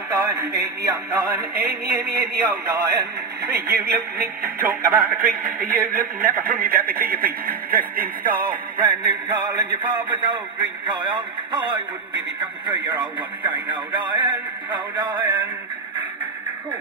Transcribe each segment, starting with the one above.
iron, any, iron, any, any old iron. You look neat, talk about the treat. You look never from your deputy to your feet. Dressed in style, brand new tile, and your father's old green tie on. I wouldn't give you something for your old one chain, old iron, old iron. Cool.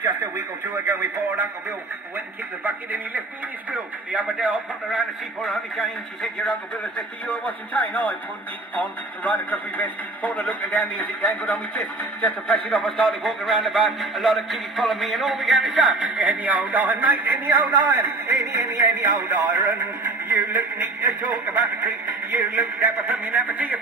Just a week or two ago, we poured Uncle Bill. Went and kicked the bucket and he left me in his grill. I popped around to see poor Auntie Jane. She said, your Uncle Bill has left you a watch and chain. I put it on right across my vest. Thought of looking down the as it dangled on my chest. Just to flash it off, I started walking around the bar. A lot of kiddies followed me and all began to shout, any old iron, mate, any old iron. Any, any, any old iron. You look neat to talk about the treat. You look dapper from your napper to your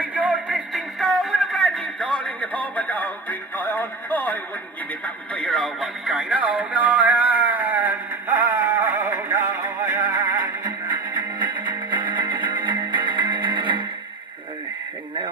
feet. You're dressed with a brand new tile in your former dog green tie on. I wouldn't give you something for your old watch chain. Old iron, old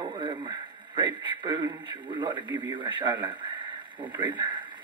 now, um, Fred Spoons would like to give you a solo. Well, Fred.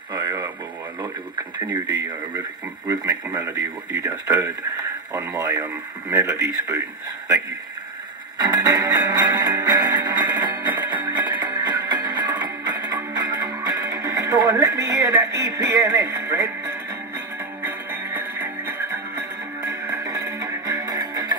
I, uh, well, I'd like to continue the uh, rhythmic, rhythmic melody of what you just heard on my um, melody spoons. Thank you. Go on, let me hear that EPNS, Fred.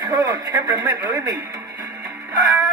Oh, temperamental, isn't he? Oh,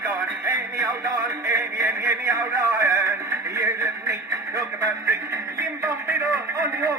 iron, any, any, any old iron. You look neat, talk about on your.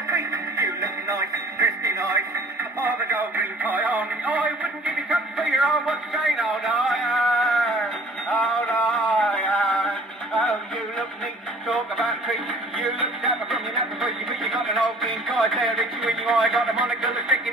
You look nice, in nice. Oh, the gold green tie on. I wouldn't give you something for your watch chain, old iron. Old iron. Oh, you look neat, talk about treats. You look dapper from your napper voice. You think you got an old green tie there, Richie, when you I got a monocle sticking in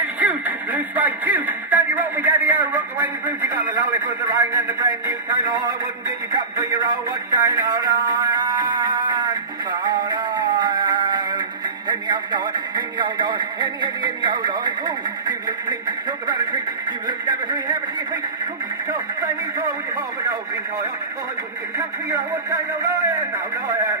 Any old iron, any old iron, any, any, any old iron. Oh, you look neat, talk about a treat. You look who you never to your feet. Oh, so, brand new tie with your half an old on. Oh, I wouldn't give you something for your old watch chain, old iron, old iron.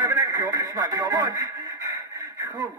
Grab an extra the smoke, your watch. Ooh,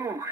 ooh.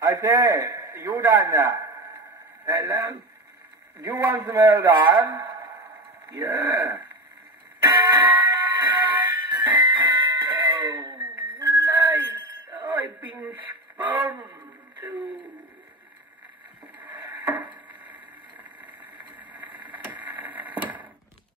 I say, you down there. Hello? You want some old iron? Yeah. expande